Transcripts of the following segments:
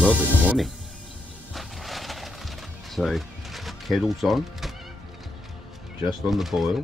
Well, good morning. So, kettle's on, just on the boil.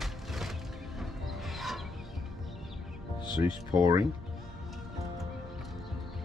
Soup's pouring.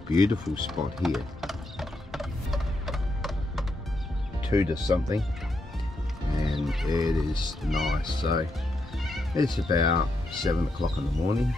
Beautiful spot here. Two to something, and it is nice. So, it's about seven o'clock in the morning,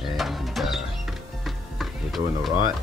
and uh, we're doing all right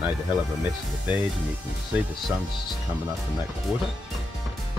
made a hell of a mess of the bed and you can see the sun's coming up in that quarter.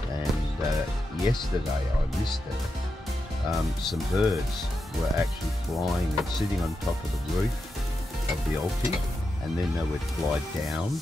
And uh, yesterday I missed it. Um, some birds were actually flying and sitting on top of the roof of the altar and then they would fly down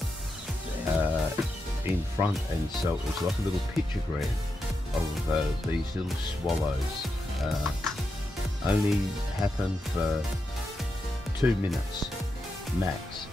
uh, in front and so it was like a little pictogram of uh, these little swallows. Uh, only happened for two minutes max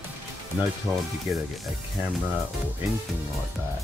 no time to get a, a, camera or anything like that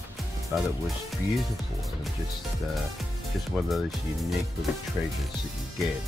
but it was beautiful and just uh, just one of those unique little treasures that you get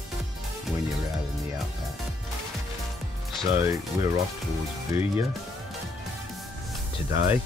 when you're out in the outback so we're off towards Boulia today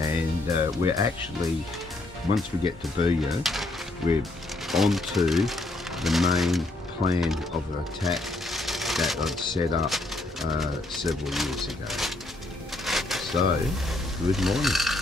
and uh, we're actually once we get to Boulia we're onto the main plan of attack that I'd set up uh, several years ago. So, good morning.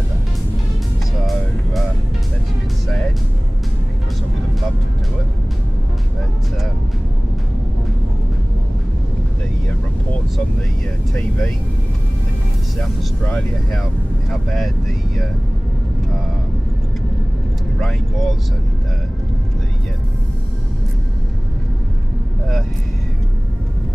Up neither so uh, that's a bit sad because I would have loved to do it but um, the uh, reports on the uh, TV in South Australia how how bad the uh, uh, rain was and uh, the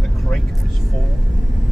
the creek was full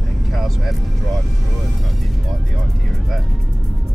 and cars were having to drive through it. I didn't like the idea of that.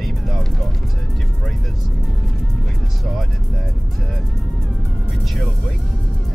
Even though I've got uh, diff breathers, we decided that uh, we'd chill a week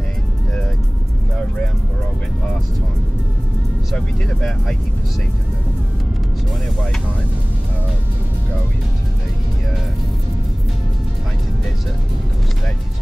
and uh, go around where I went last time. So we did about 80% of it. So on our way home, uh, we will go into the uh, Painted Desert because that is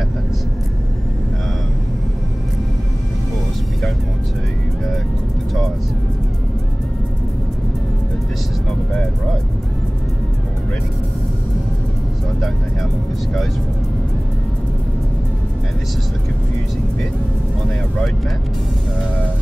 happens. Um, of course, we don't want to uh, cook the tyres. But this is not a bad road already. So I don't know how long this goes for. And this is the confusing bit on our road map. Uh,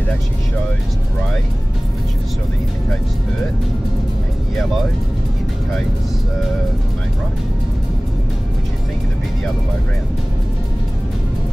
it actually shows grey, which sort of indicates dirt, and yellow indicates uh, the main road. The other way around.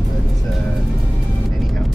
But uh, anyhow.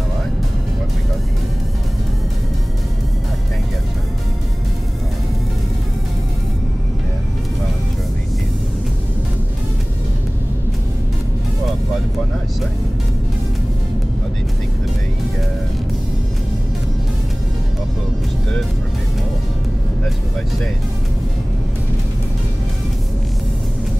Alright, what we got here?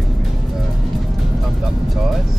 We've uh, pumped up the tyres,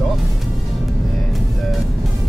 stop, and uh,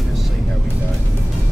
just see how we go.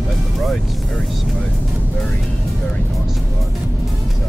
But the road's very smooth, very, very nice ride. So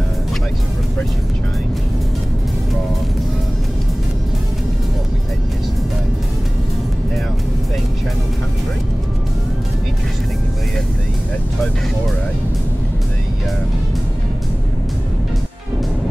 uh, it makes a refreshing change from uh, what we had yesterday. Now, being Channel Country, interestingly at the at Tobermory, the um,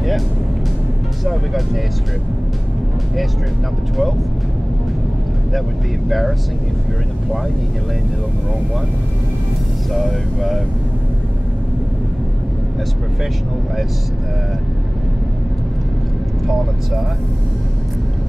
yeah, so we got an airstrip, airstrip number 12. That would be embarrassing if you're in a plane and you landed on the wrong one. So, um, as professional as uh, pilots are,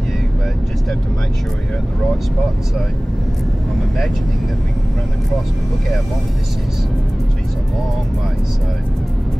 you uh, just have to make sure you're at the right spot. So I'm imagining that we can run across, but look how long this is. Geez, a long way. So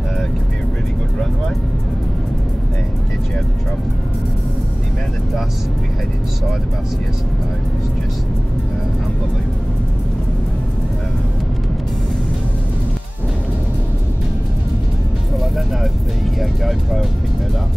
uh, it could be a really good runway and get you out of trouble. The amount of dust we had inside of us yesterday was just uh, unbelievable. Um, well, I don't know if the uh, GoPro will pick that up,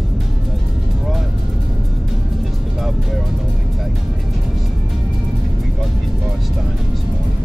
but right just above where I normally take pictures, we got hit by a stone this morning.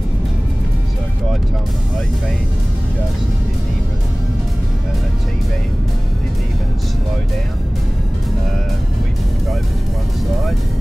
So a guy towing an A van just didn't even, uh, a T van didn't even slow down. Uh, we over to one side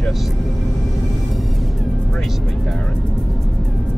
just reasonably barren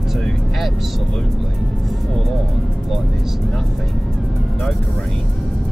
to absolutely full on, like there's nothing, no green,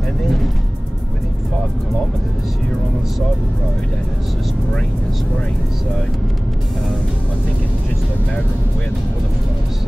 and then within five kilometres you're on the side of the road and it's just green as green. So um, I think it's just a matter of where the water flows.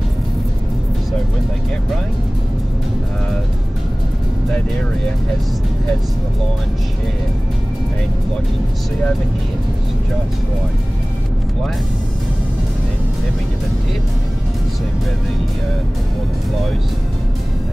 So when they get rain, uh, that area has has the lion's share, and like you can see over here just like flat and then, then we get a dip and you can see where the, uh, water flows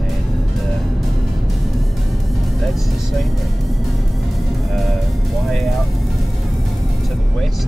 and uh, that's the scenery. Uh, way out to the west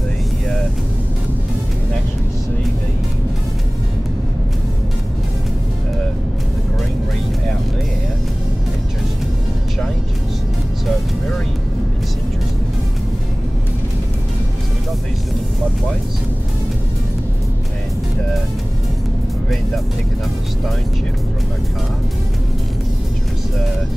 the uh, you can actually see the uh, the greenery out there it just changes. So it's very shot these little floodways.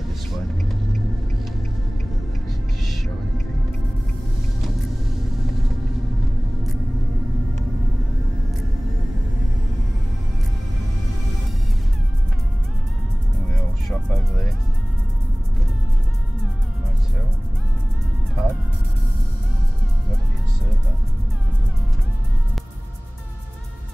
this one.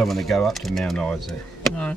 Don't want to go up to Mount Isa. No.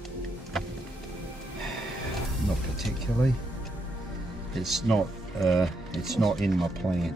Not particularly. It's not. Uh, it's not in my plan.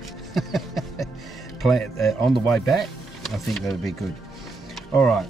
plan uh, on the way back. I think that'd be good. All right.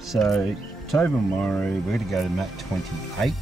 So Tobermory, we're going to go to map 28.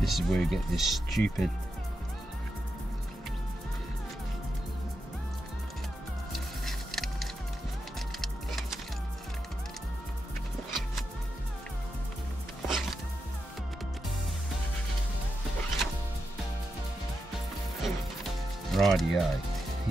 This is where we get this stupid.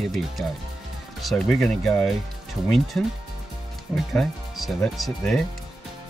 Here we go. So we're going to go to Winton. Okay, so that's it there.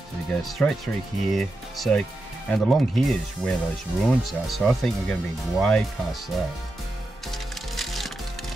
So we go straight through here. So, and along here is where those ruins are. So I think we're going to be way past that,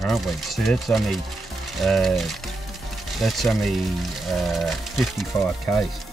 aren't we? So that's only uh, that's only uh, 55 k's.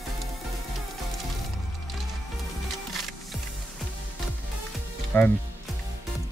Um,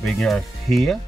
we go here.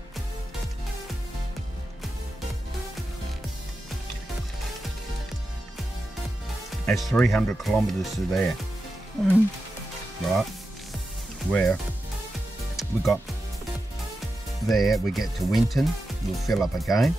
That's 300 kilometres to there Mm. right? Where we got there, we get to Winton, we'll fill up again.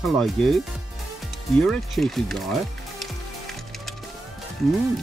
Hello, you. You're a cheeky guy. Mm.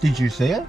Did you see it?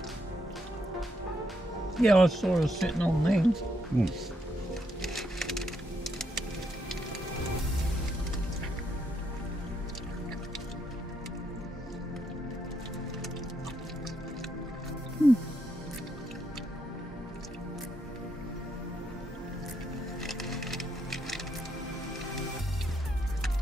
Yeah, I saw her sitting on there. Mm.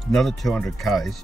Another 200 k's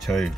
to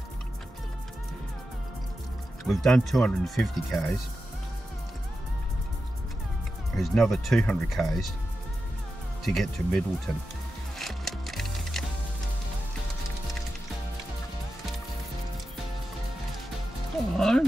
we've done 250 k's there's another 200 k's to get to Middleton Hello.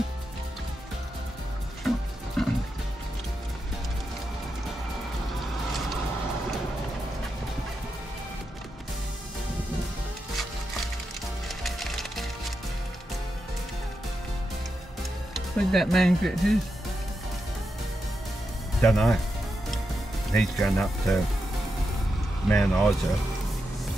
Where'd that man get his? Don't know he's going up to Mount Isa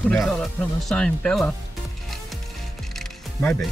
Could have Yeah. got it from the same fella. maybe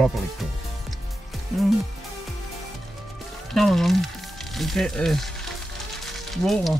properly cooked Mm. Some of them you get uh, raw.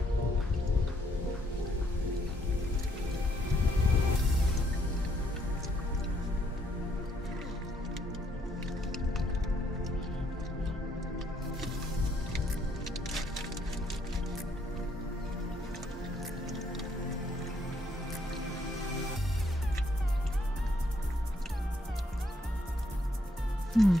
Nice.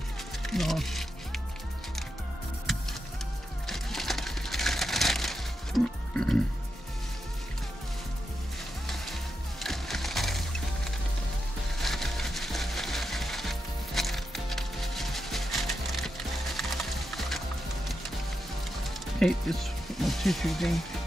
Hey, just put my tissue down.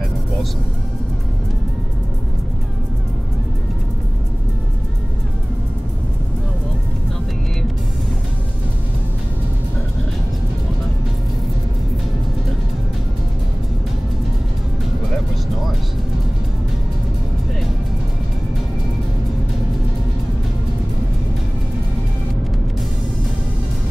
And it wasn't.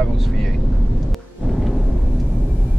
Travels for you.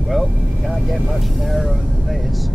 Well, you can't get much narrower than this.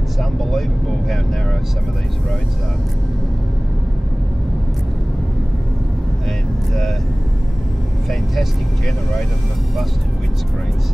It's unbelievable how narrow some of these roads are. And uh, fantastic generator for busted windscreens.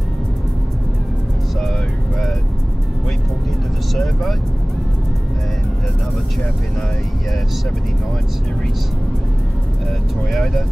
So uh, we pulled into the servo and another chap in a uh, 79 series Toyota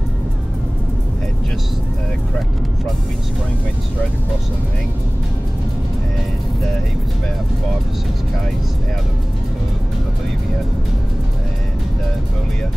had just uh, cracked the front windscreen, went straight across on an angle and uh, he was about five or six k's out of uh, Bolivia and uh, Boulia.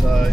So,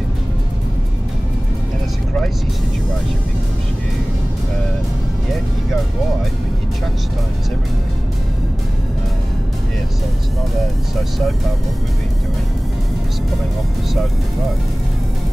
and it's a crazy situation because you, uh, yeah, you go wide, but you chuck stones everywhere. Yeah, so it's not a, so so far what we've been doing is pulling off the side of the road.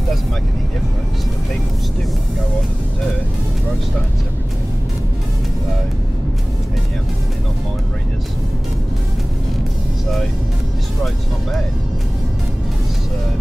It doesn't make any difference. The people still go onto the dirt and throw stones everywhere. So, anyhow, they're not mind readers. So, this road's not bad. It's, uh,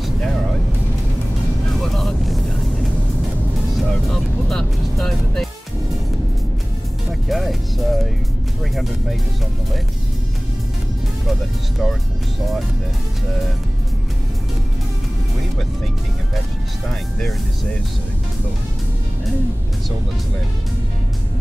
it's narrow, know what I could do? so I'll pull up just over there. Okay, so 300 metres on the left, we've got a historical site that um, we were thinking of actually staying there in this air suit. Look, Yeah, that's all that's left.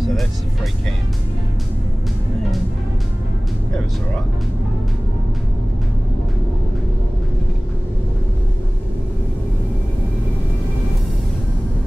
So that's the free camp. yeah. Yeah, it was alright.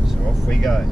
So off we go.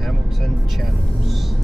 Hamilton Channels.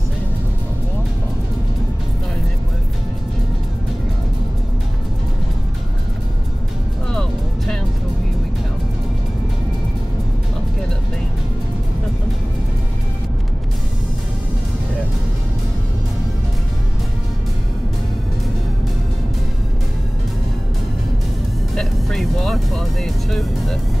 Too. That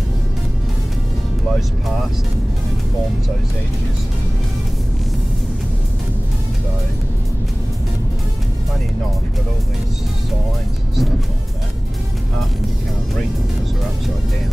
sort blows past and forms those edges. So funny enough, got all these signs and stuff like that. Half of them you can't read them because they're upside down.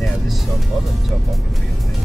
Now this is a lot of topography on there.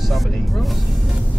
Somebody Big rocks.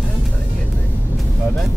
How'd they get there? Pardon?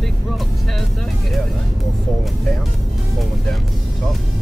Big rocks. How'd they get Yeah, there? know. push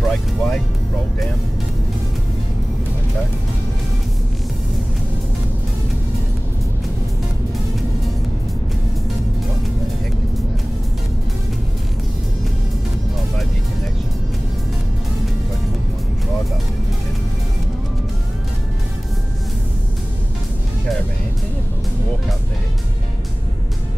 brake away, roll down. Okay.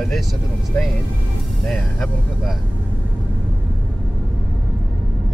So there's a little stand. Now, have a look at that.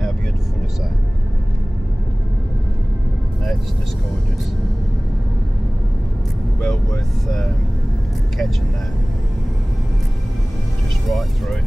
How beautiful is that? That's just gorgeous. Well worth um, catching that. Just right through.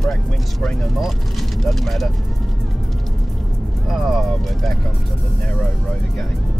Crack windscreen or not, doesn't matter. Oh, we're back onto the narrow road again.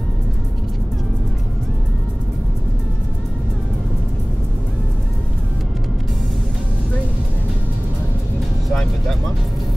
Same with that one.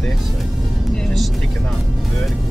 There, see, Yeah. just sticking up vertical.